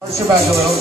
Arch your back a little.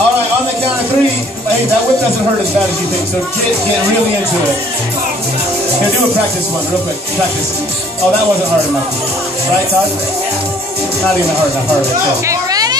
All right, on the count of three. Hey, that whip doesn't hurt as bad as you think, so get get really into it. Here, do a practice one real quick. Practice. Oh, that wasn't hard enough. Right, Todd? Not even hard enough. Hard enough. Okay, ready?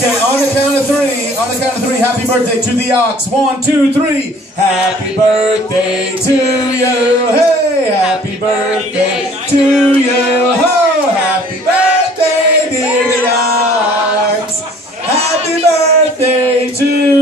Okay, on the count of three, on the count of three, happy birthday to the ox. One, two, three. Happy birthday to you. Hey, happy birthday to you. two.